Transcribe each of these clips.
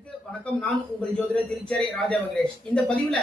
நேயர்களுக்கு வணக்கம். நான் உங்கள் ஜோதிடர் திருச்சேரி ராஜா வெங்கடேஷ். இந்த பதிவுல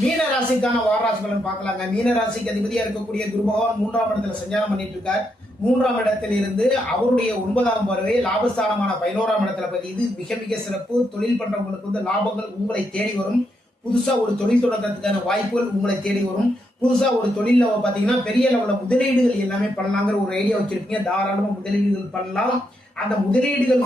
மீன ராசிக்கான வாராசி பலன் பார்க்கலாங்க. மீன ராசிக்கு அதிபதியா இருக்கக்கூடிய குரு பகவான் மூன்றாம் இடத்துல சஞ்சாரம் பண்ணிட்டு இருக்கார். மூன்றாம் இடத்தில் இருந்து அவருடைய ஒன்பதாம் பருவை லாபஸ்தானமான பதினோராம் இடத்துல இது மிக மிக சிறப்பு. தொழில் பண்றவங்களுக்கு வந்து லாபங்கள் உங்களை தேடி வரும். புதுசா ஒரு தொழில் தொடங்குறதுக்கான வாய்ப்புகள் உங்களை தேடி வரும். புதுசா ஒரு தொழில பாத்தீங்கன்னா பெரிய லெவல்ல முதலீடுகள் எல்லாமே பண்ணலாங்கிற ஒரு ஐடியா வச்சிருப்பீங்க. தாராளமா முதலீடுகள் பண்ணலாம். அந்த முதலீடுகள்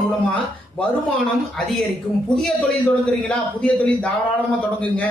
மூலமா வருமானம் அதிகரிக்கும். புதிய தொழில் தொடங்குறீங்களா? புதிய தொழில் தாராளமா தொடங்குங்க.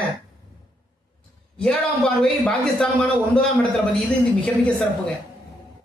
ஏழாம் பார்வை பாகிஸ்தானமான ஒன்பதாம் இடத்துல பதியுது. இது மிக மிக சிறப்புங்க.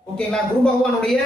ஓகேங்களா? குரு பகவானுடைய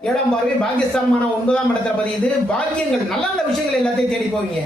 ஏழாம் பார்வை பாகிஸ்தானமான ஒன்பதாம் இடத்துல பதியுது. பாக்கியங்கள் நல்ல நல்ல விஷயங்கள் எல்லாத்தையும் தேடி போவீங்க.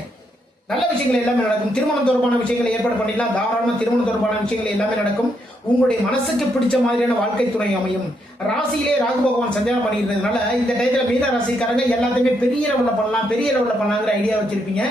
நல்ல விஷயங்கள் எல்லாமே நடக்கும். திருமணம் தொடர்பான விஷயங்களை ஏற்பாடு பண்ணிடலாம். தாராளமாக திருமணம் தொடர்பான விஷயங்கள் எல்லாமே நடக்கும். உங்களுடைய மனசுக்கு பிடிச்ச மாதிரியான வாழ்க்கை துணை அமையும். ராசியிலே ராகு பகவான் சஞ்சாரம் பண்ணிக்கிறதுனால இந்த டயத்தில் மீன ராசிக்காரங்க எல்லாத்தையுமே பெரிய லெவலில் பண்ணலாம். பெரிய லெவலில் பண்ணலாங்கிற ஐடியா வச்சிருப்பீங்க.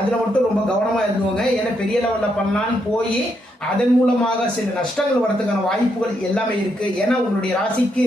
அதில் மட்டும் ரொம்ப கவனமாக இருந்துவாங்க ஏன்னா பெரிய லெவலில் பண்ணலான்னு போய் அதன் மூலமாக சில நஷ்டங்கள் வரதுக்கான வாய்ப்புகள் எல்லாமே இருக்குது ஏன்னா உங்களுடைய ராசிக்கு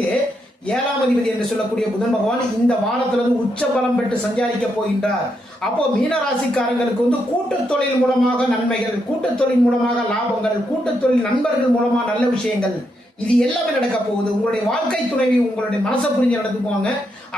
ஏழாம் அதிபதி என்று சொல்லக்கூடிய புதன் பகவான் இந்த வாரத்திலிருந்து உச்ச பலம் பெற்று சஞ்சாரிக்க போகின்றார். அப்போ மீன ராசிக்காரங்களுக்கு வந்து கூட்டு தொழில் மூலமாக நன்மைகள் கூட்டு தொழில் மூலமாக லாபங்கள் கூட்டு தொழில் நண்பர்கள் மூலமா நல்ல விஷயங்கள். இது எல்லாமே நடக்க போகுது. உங்களுடைய வாழ்க்கை துணைவி உங்களுடைய மனசை புரிஞ்சு நடந்துக்குவாங்க.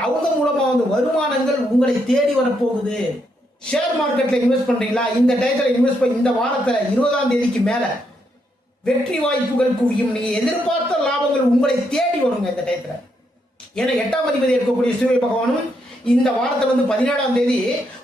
அவங்க மூலமா வந்து வருமானங்கள் உங்களை தேடி வரப்போகுது. ஷேர் மார்க்கெட்ல இன்வெஸ்ட் பண்றீங்களா? இந்த டயத்துல இன்வெஸ்ட் பண்ணி இந்த வாரத்துல இருபதாம் தேதிக்கு மேல வெற்றி வாய்ப்புகள் குவியும். நீங்க எதிர்பார்த்த லாபங்கள் உங்களை தேடி வருங்க இந்த டயத்துல ஏன்னா எட்டாம் அதிபதி இருக்கக்கூடிய சூரிய பகவானும் இந்த வாரத்துல வந்து பதினேழாம் தேதி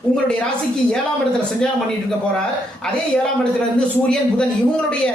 உங்களுடைய ராசிக்கு ஏழாம் இடத்துல சஞ்சாரம் பண்ணிட்டு இருக்க போறார். அதே ஏழாம் இடத்துல இருந்து சூரியன் புதன் இவங்களுடைய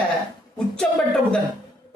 உச்சம் பெற்ற புதன்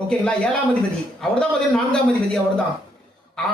ஓகேங்களா ஏழாம் அதிபதி. அவர் தான் பார்த்தீங்கன்னா நான்காம் அதிபதி அவர் தான்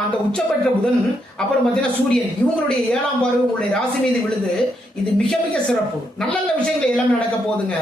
அந்த உச்சம் பெற்ற புதன் அப்புறம் பார்த்தீங்கன்னா சூரியன். இவங்களுடைய ஏழாம் பார்வை உங்களுடைய ராசி மீது விழுது. இது மிக மிக சிறப்பு. நல்ல நல்ல விஷயங்கள் எல்லாமே நடக்க போகுதுங்க.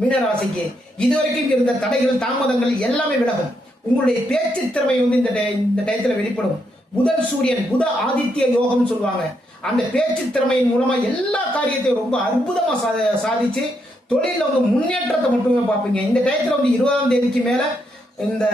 மீன ராசிக்கு. இதுவரைக்கும் இருந்த தடைகள் தாமதங்கள் எல்லாமே விலகும். உங்களுடைய பேச்சு திறமை வந்து இந்த டை- இந்த டயத்துல வெளிப்படும். புதன் சூரியன் புத ஆதித்ய யோகம் சொல்லுவாங்க. அந்த பேச்சு திறமையின் மூலமா எல்லா காரியத்தையும் ரொம்ப அற்புதமா சா- சாதிச்சு தொழில வந்து முன்னேற்றத்தை மட்டுமே பார்ப்பீங்க. இந்த டயத்துல வந்து இருபதாம் தேதிக்கு மேல இந்த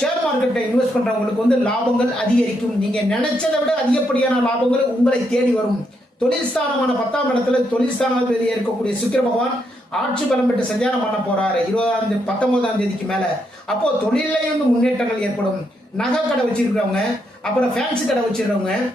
ஷேர் மார்க்கெட்டை இன்வெஸ்ட் பண்றவங்களுக்கு வந்து லாபங்கள் அதிகரிக்கும். நீங்க நினைச்சதை விட அதிகப்படியான லாபங்கள் உங்களை தேடி வரும். தொழில் பத்தாம் இடத்துல தொழில் தேதி இருக்கக்கூடிய சுக்கிர பகவான் ஆட்சி பலம் பெற்று சஞ்சாரம் பண்ண போறாரு. இருபதாம் தேதி பத்தொன்பதாம் தேதிக்கு மேல. அப்போ தொழிலையும் வந்து முன்னேற்றங்கள் ஏற்படும். நகை கடை வச்சிருக்கிறவங்க அப்புறம் ஃபேன்சி கடை வச்சிருக்கிறவங்க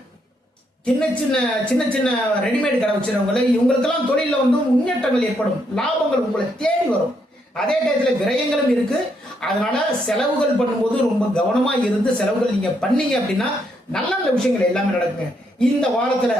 சின்ன சின்ன சின்ன சின்ன ரெடிமேட் கடை வச்சிருக்கவங்கள இவங்களுக்கெல்லாம் தொழிலில் வந்து முன்னேற்றங்கள் ஏற்படும். லாபங்கள் உங்களை தேடி வரும். அதே டயத்தில் விரயங்களும் இருக்கு. அதனால செலவுகள் பண்ணும்போது ரொம்ப கவனமா இருந்து செலவுகள் நீங்க பண்ணீங்க அப்படின்னா நல்ல நல்ல விஷயங்கள் எல்லாமே நடக்குங்க. இந்த வாரத்துல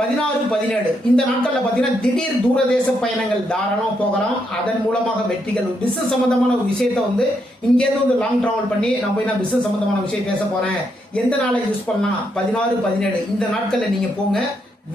பதினாறு பதினேழு. இந்த நாட்கள்ல பாத்தீங்கன்னா திடீர் தூரதேச பயணங்கள் தாராளமாக போகலாம். அதன் மூலமாக வெற்றிகள் பிசினஸ் சம்பந்தமான ஒரு விஷயத்தை வந்து இங்க இருந்து வந்து லாங் டிராவல் பண்ணி நான் போய் நான் பிசினஸ் சம்பந்தமான விஷயம் பேச போறேன். எந்த நாளை யூஸ் பண்ணலாம்? பதினாறு பதினேழு. இந்த நாட்கள்ல நீங்க போங்க.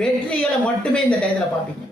வெற்றிகளை மட்டுமே இந்த டயத்துல பாப்பீங்க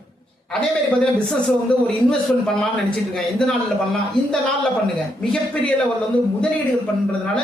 அதே மாதிரி பார்த்தீங்கன்னா பிசினஸ் வந்து ஒரு இன்வெஸ்ட்மெண்ட் பண்ணலாம்னு நினைச்சிட்டு இருக்கேன். எந்த நாள்ல பண்ணலாம்? இந்த நாள்ல பண்ணுங்க. மிகப்பெரிய லெவலில் வந்து முதலீடுகள் பண்றதுனால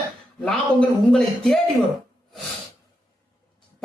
லாபங்கள் உங்களை தேடி வரும்.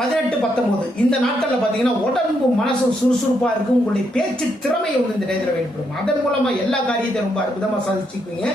பதினெட்டு பத்தொன்பது. இந்த நாட்களில் பார்த்தீங்கன்னா உடம்பு மனசும் சுறுசுறுப்பாக இருக்கும். உங்களுடைய பேச்சு திறமையை வந்து இந்த நேரத்தில் வெளிப்படும் அதன் மூலமாக எல்லா காரியத்தையும் ரொம்ப அற்புதமாக சாதிச்சுக்குவீங்க.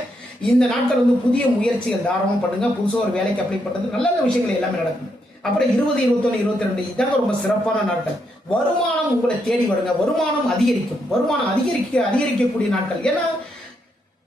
இந்த நாட்கள் வந்து புதிய முயற்சிகள் தாராளமாக பண்ணுங்கள் புதுசாக ஒரு வேலைக்கு அப்ளை பண்ணுறது நல்ல நல்ல விஷயங்கள் எல்லாமே நடக்கும். அப்புறம் இருபது இருபத்தொன்னு இருபத்தி ரெண்டு இதாங்க ரொம்ப சிறப்பான நாட்கள். வருமானம் உங்களை தேடி வருங்க. வருமானம் அதிகரிக்கும். வருமானம் அதிகரிக்க அதிகரிக்கக்கூடிய நாட்கள். ஏன்னா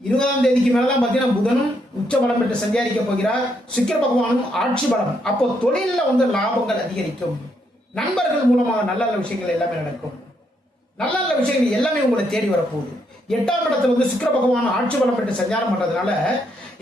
இருபதாம் தேதிக்கு மேலதான் பாத்தீங்கன்னா புதனும் உச்ச பலம் பெற்று சஞ்சாரிக்க போகிறார். சுக்கிர பகவானும் ஆட்சி பலம். அப்போ தொழிலில் வந்து லாபங்கள் அதிகரிக்கும். நண்பர்கள் மூலமாக நல்ல நல்ல விஷயங்கள் எல்லாமே நடக்கும். நல்ல நல்ல விஷயங்கள் எல்லாமே உங்களை தேடி வரப்போகுது. எட்டாம் இடத்துல வந்து சுக்கிர பகவான் ஆட்சி பலம் பெற்று சஞ்சாரம் பண்றதுனால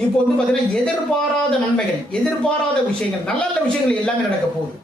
இப்போ வந்து பாத்தீங்கன்னா எதிர்பாராத நன்மைகள் எதிர்பாராத விஷயங்கள் நல்ல நல்ல விஷயங்கள் எல்லாமே நடக்க போகுது.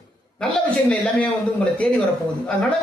நல்ல விஷயங்கள் எல்லாமே வந்து உங்களை தேடி வரப்போகுது. அதனால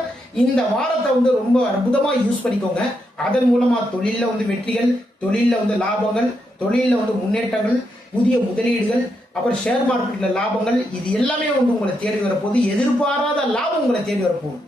இந்த வாரத்தை வந்து ரொம்ப அற்புதமா யூஸ் பண்ணிக்கோங்க. அதன் மூலமா தொழில்ல வந்து வெற்றிகள் தொழில்ல வந்து லாபங்கள் தொழில்ல வந்து முன்னேற்றங்கள் புதிய முதலீடுகள் அப்புறம் ஷேர் மார்க்கெட்ல லாபங்கள் இது எல்லாமே வந்து உங்களை தேடி வரப்போகுது. எதிர்பாராத லாபம் உங்களை தேடி வரப்போகுது.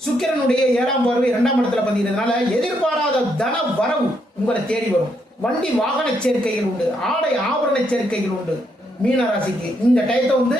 சுக்கிரனுடைய ஏழாம் பார்வை இரண்டாம் இடத்துல பதிகிறதுனால எதிர்பாராத தன வரவு உங்களை தேடி வரும். வண்டி வாகன சேர்க்கைகள் உண்டு ஆடை ஆபரண சேர்க்கைகள் உண்டு. மீனராசிக்கு இந்த டயத்தை வந்து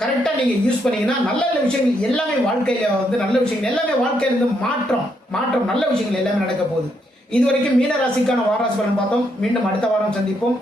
கரெக்டாக நீங்கள் யூஸ் பண்ணீங்கன்னா நல்ல நல்ல விஷயங்கள் எல்லாமே வாழ்க்கையில வந்து நல்ல விஷயங்கள் எல்லாமே வாழ்க்கையில இருந்து மாற்றம் மாற்றம் நல்ல விஷயங்கள் எல்லாமே நடக்க போகுது. இது வரைக்கும் மீன ராசிக்கான வாராசி பலன் பார்த்தோம். மீண்டும் அடுத்த வாரம் சந்திப்போம்.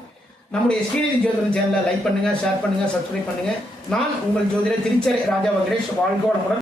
நம்முடைய ஸ்ரீநிதி ஜோதிடம் சேனலை லைக் பண்ணுங்கள் ஷேர் பண்ணுங்கள் சப்ஸ்கிரைப் பண்ணுங்கள் நான் உங்கள் ஜோதிடர் திருச்சரை ராஜா வகிரேஷ் வாழ்க வளமுடன்.